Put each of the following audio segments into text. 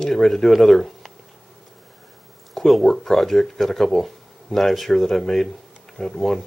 Get ready to do another quill work project. Got a couple knives here that I made. Got one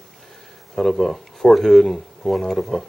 out of a Fort Hood and one out of a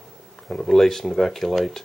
kind of a lace and Novaculite.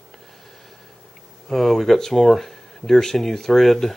Uh, we've got some more deer sinew thread.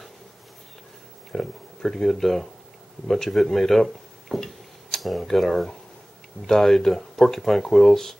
Got pretty good uh, bunch of it made up. Uh, got our dyed uh, porcupine quills.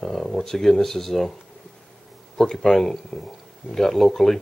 Uh, once again, this is a porcupine got locally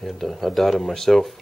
and uh, I them myself.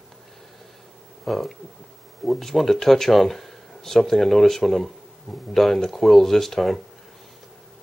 Uh, just wanted to touch on something I noticed when I'm dyeing the quills this time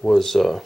was uh,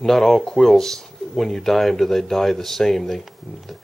not all quills when you dye them do they dye the same. They, the,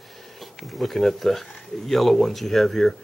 looking at the yellow ones you have here,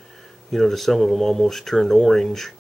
you notice some of them almost turned orange,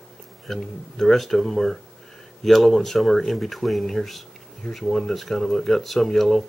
and the rest of them are yellow, and some are in between. Here's here's one that's kind of a, got some yellow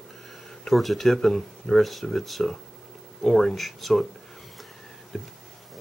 towards the tip, and the rest of it's uh, orange. So it, it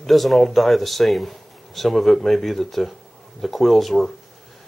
doesn't all dye the same. Some of it may be that the the quills were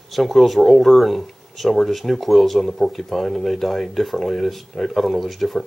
some quills were older and some were just new quills on the porcupine and they dye differently. I, I don't know, there's different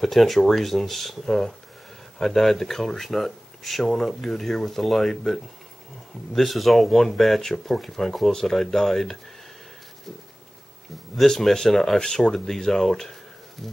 potential reasons. Uh, I dyed the colors not showing up good here with the light, but this is all one batch of porcupine quills that I dyed. This mess and I've sorted these out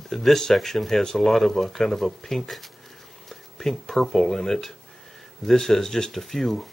this section has a lot of a kind of a pink pink purple in it. This has just a few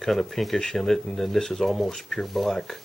kind of pinkish in it and then this is almost pure black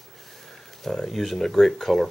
uh, using a grape color.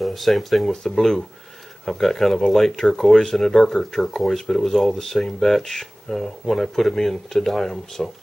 Uh, same thing with the blue. I've got kind of a light turquoise and a darker turquoise but it was all the same batch uh, when I put them in to dye them so.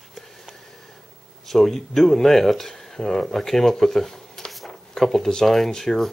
So doing that uh, I came up with a couple designs here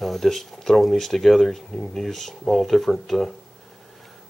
uh, just throwing these together, you can use all different uh,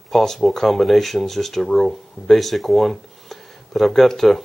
possible combinations, just a real basic one. But I've got, uh,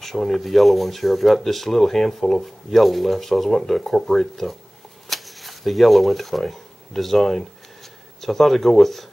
showing you the yellow ones here, I've got just a little handful of yellow left, so I was wanting to incorporate the, the yellow into my design. So I thought I'd go with,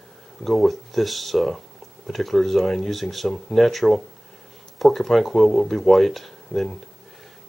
go with this uh, particular design using some natural porcupine quill will be white, then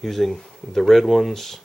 using the red ones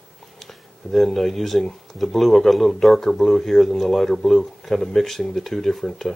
and then uh, using the blue, I've got a little darker blue here than the lighter blue, kind of mixing the two different uh,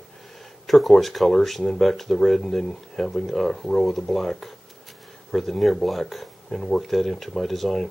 turquoise colors, and then back to the red, and then having a row of the black, or the near black, and work that into my design.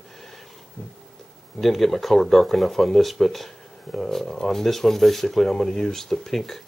Didn't get my color dark enough on this, but uh, on this one, basically, I'm going to use the pink,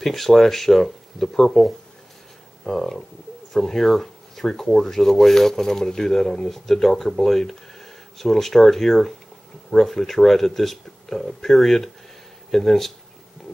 pink slash uh, the purple uh, from here three quarters of the way up, and I'm going to do that on the, the darker blade. So it'll start here roughly to right at this uh, period and then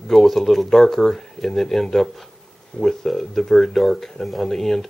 go with a little darker and then end up with uh, the very dark and on the end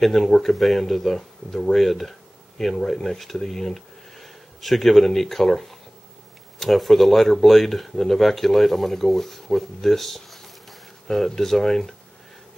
and then work a band of the, the red in right next to the end. Should give it a neat color. Uh, for the lighter blade, the Novaculite, I'm going to go with, with this uh, design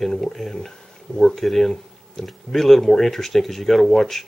and, and work it in. And be a little more interesting because you got to watch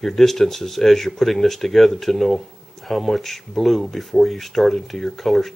your distances as you're putting this together to know how much blue before you start into your colors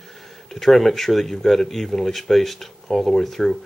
to try and make sure that you've got it evenly spaced all the way through.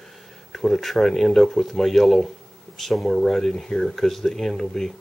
To want to try and end up with my yellow somewhere right in here because the end will be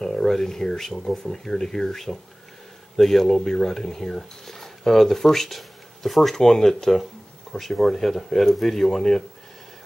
uh, right in here. So I'll go from here to here. So the yellow will be right in here. Uh, the first, the first one that, uh, of course, you've already had a, had a video on it.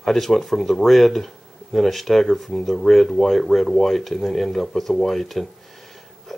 I just went from the red, then I staggered from the red, white, red, white, and then ended up with the white. And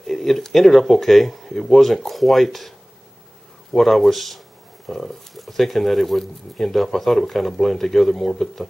it ended up okay. It wasn't quite what I was uh, thinking that it would end up. I thought it would kind of blend together more, but the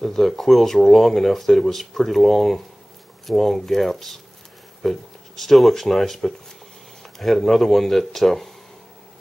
the quills were long enough that it was pretty long, long gaps. But still looks nice. But I had another one that uh,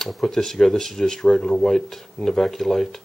I put this together. This is just regular white Novaculite.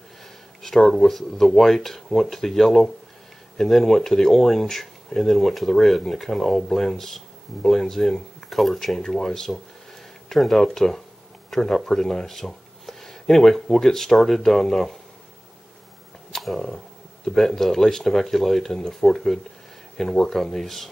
Started with the white, went to the yellow, and then went to the orange, and then went to the red, and it kind of all blends blends in color change wise. So turned out uh, turned out pretty nice. So anyway, we'll get started on uh, uh, the the lace novaculite and the Fort Hood and work on these.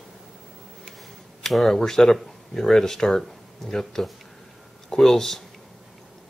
All right, we're set up, get ready to start. We got the quills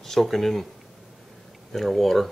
soaking in in our water.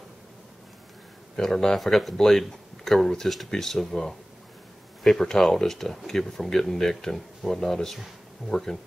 Got our knife. I got the blade covered with just a piece of uh, paper towel just to keep it from getting nicked and whatnot is working.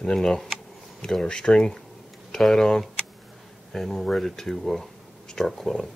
And then uh, got our string tied on and we're ready to uh, start quilling.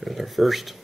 There's our first.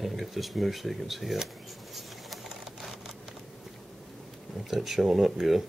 Get this move so you can see it. If that's showing up good.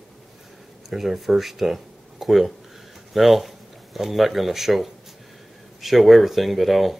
There's our first uh, quill. Now, I'm not going to show show everything, but I'll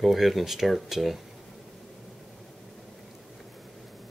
go ahead and start uh,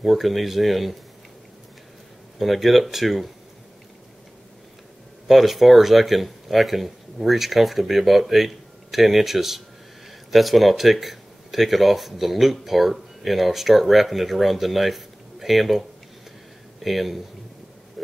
working these in. When I get up to about as far as I can I can reach comfortably about eight ten inches that's when I'll take take it off the loop part and I'll start wrapping it around the knife handle and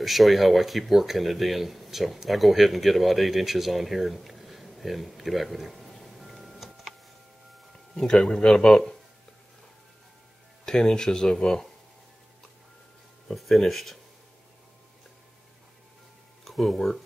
show you how I keep working it in. So I'll go ahead and get about eight inches on here and, and get back with you. Okay we've got about 10 inches of, uh, of finished quill work.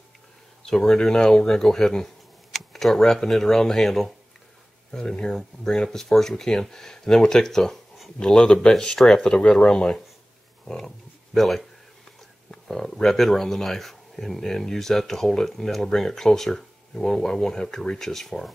So we're going to do now, we're going to go ahead and start wrapping it around the handle, right in here, bring it up as far as we can. And then we'll take the, the leather strap that I've got around my uh, belly, uh, wrap it around the knife, and, and use that to hold it, and that'll bring it closer. I won't have to reach as far.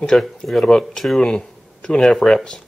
Okay, we got about two and two and a half wraps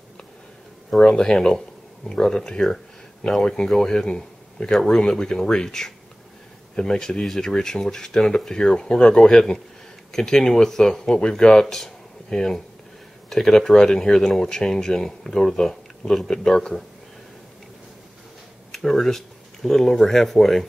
around the handle, right up to here. Now we can go ahead and we got room that we can reach it makes it easy to reach and we'll extend it up to here. We're going to go ahead and continue with uh, what we've got and take it up to right in here then we'll change and go to the little bit darker. So we're just a little over halfway.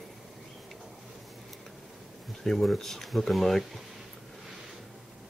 See what it's looking like.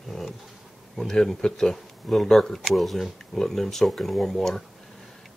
Uh, went ahead and put the little darker quills in, letting them soak in warm water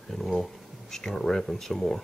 and we'll start wrapping some more.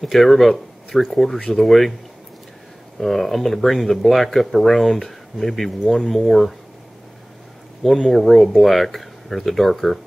Okay, we're about three quarters of the way. Uh, I'm going to bring the black up around maybe one more one more row of black or the darker.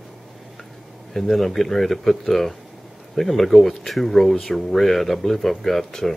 And then I'm getting ready to put the I think I'm going to go with two rows of red. I believe I've got uh,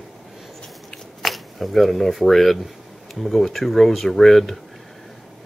I've got enough red. I'm going to go with two rows of red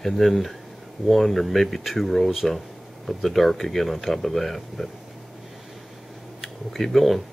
and then one or maybe two rows of, of the dark again on top of that but we'll keep going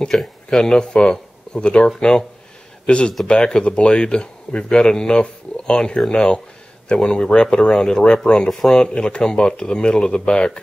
Okay, got enough uh, of the dark now. This is the back of the blade. We've got enough on here now that when we wrap it around, it'll wrap around the front, it'll come about to the middle of the back,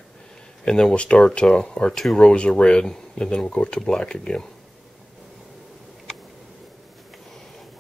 and then we'll start uh, our two rows of red, and then we'll go to black again.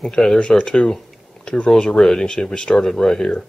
Okay, there's our two two rows of red. You can see we started right here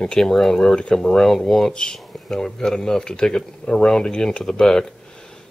and came around. We already come around once. Now we've got enough to take it around again to the back.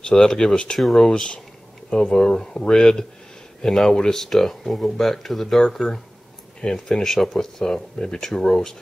So that'll give us two rows of our red and now we'll just uh, we'll go back to the darker and finish up with uh, maybe two rows.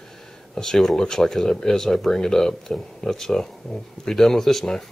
I'll see what it looks like as I, as I bring it up then let's uh, we'll be done with this knife.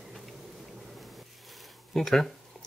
Okay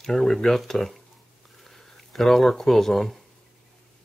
here we've got uh, got all our quills on.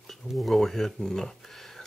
So we'll go ahead and uh,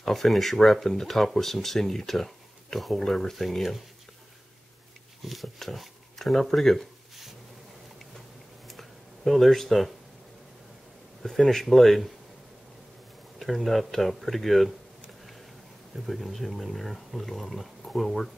I'll finish wrapping the top with some sinew to to hold everything in. But uh, turned out pretty good well, there's the the finished blade. Turned out uh, pretty good. If we can zoom in there a little on the quill work.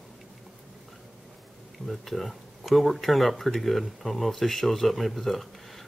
But uh, quill work turned out pretty good. I don't know if this shows up. Maybe the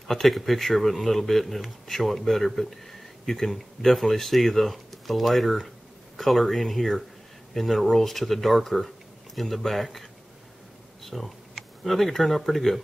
I'll take a picture of it in a little bit and it'll show up better. But you can definitely see the the lighter color in here, and then it rolls to the darker in the back. So I think it turned out pretty good.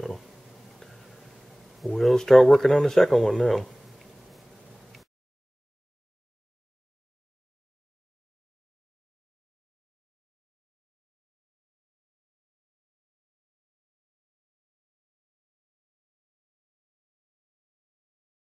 So we'll start working on the second one now.